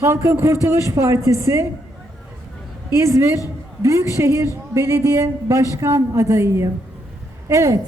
Halkın Kurtuluş Partisi İzmir Büyükşehir Belediye Başkan adayıyım. Evet,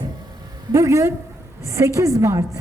bugün 8 Mart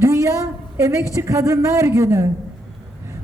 Dünya Emekçi Kadınlar Günü.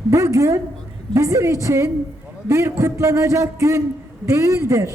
Bugün bizim için bir kutlanacak gün değildir.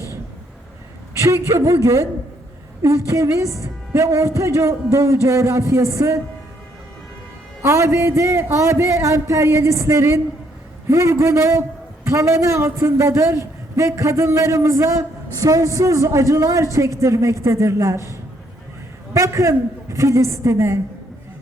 Çünkü bugün ülkemiz ve Orta Doğu coğrafyası ABD, AB emperyalistlerin vurgunu talanı altındadır ve kadınlarımıza sonsuz acılar çektirmektedirler. Bakın Filistin'e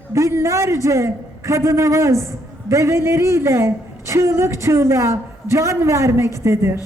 binlerce kadınımız beveleriyle çığlık çığlığa can vermektedir.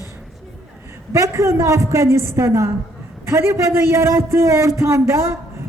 Bakın Afganistan'a. Taliban'ın yarattığı ortamda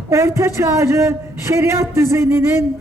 orta çağcı şeriat düzeninin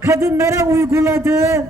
kadınlara uyguladığı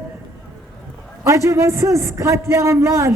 acımasız katliamlar,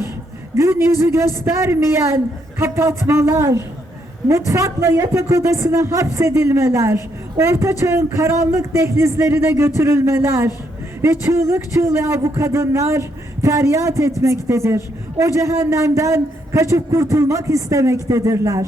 gün yüzü göstermeyen kapatmalar, mutfakla yatak odasına hapsedilmeler, orta çağın karanlık dehlizlerine götürülmeler ve çığlık çığlığa bu kadınlar feryat etmektedir. O cehennemden kaçıp kurtulmak istemektedirler.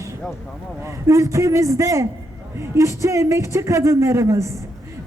Ülkemizde işçi emekçi kadınlarımız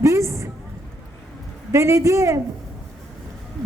biz belediye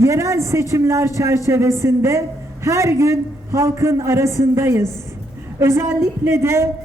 yerel seçimler çerçevesinde her gün halkın arasındayız. Özellikle de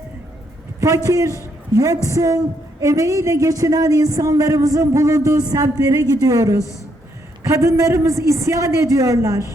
fakir, yoksul, emeğiyle geçinen insanlarımızın bulunduğu semtlere gidiyoruz. Kadınlarımız isyan ediyorlar.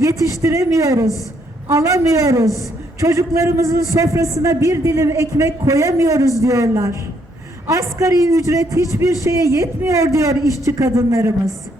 Yetiştiremiyoruz, alamıyoruz. Çocuklarımızın sofrasına bir dilim ekmek koyamıyoruz diyorlar. Asgari ücret hiçbir şeye yetmiyor diyor işçi kadınlarımız.